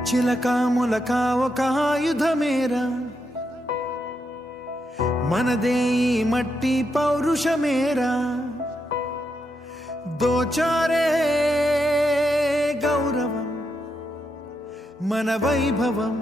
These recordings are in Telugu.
చిలక ములక ఒక ఆయుధమేరా? మనదే ఈ మట్టి పౌరుషమేరా? దోచారే గౌరవం మన వైభవం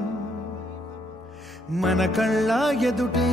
మన కళ్ళ ఎదుటే.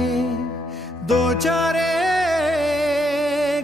దోచారే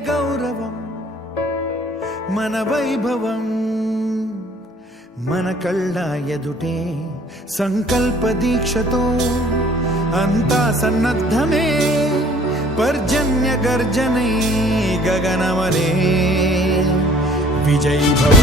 గౌరవం మన వైభవం. మన కళ్ళ ఎదుటే సంకల్ప దీక్షతో అంతా సన్నద్ధమే పర్జన్య గర్జనే గగనమనే. విజయ్ భవ.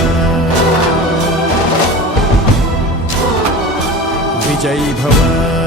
విజయ్ భవ.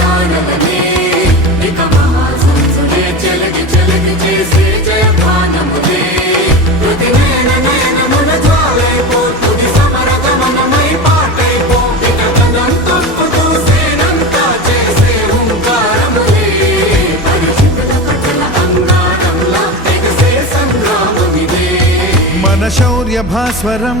శౌర్య భాస్వరం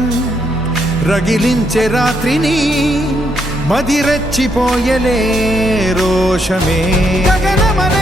రగిలించే రాత్రిని మదిరచ్చిపోయలే రోషమే. గగనమనే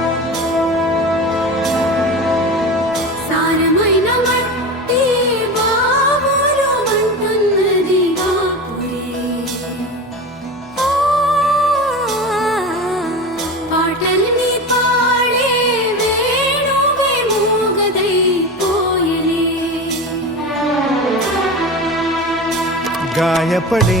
గాయపడే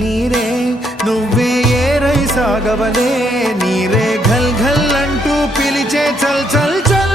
నీరే నువ్వే ఏరై సాగవలే నీరే ఘల్ ఘల్ అంటూ పిలిచే చల్ చల్ చల్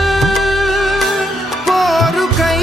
పోరుకై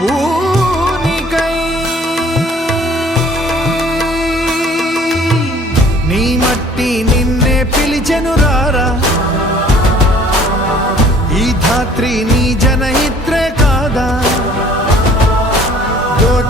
పూనికై. నీ మట్టి నిన్నే పిలిచెను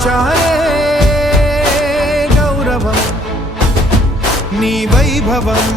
దోచారే గౌరవం నీ వైభవం.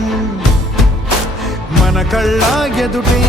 మన కళ్ళ ఎదుటే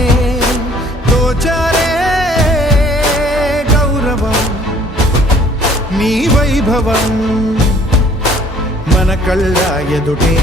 తోచారే గౌరవం నీ వైభవం. మన కళ్ళ ఎదుటే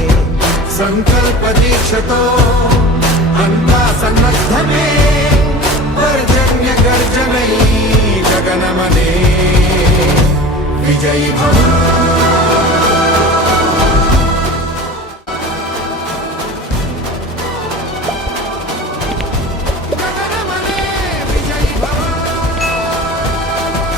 సంకల్ప దీక్షతో అంతా సన్నద్ధమే పర్జన్య గర్జనై గగనమనే. విజయ్ భవ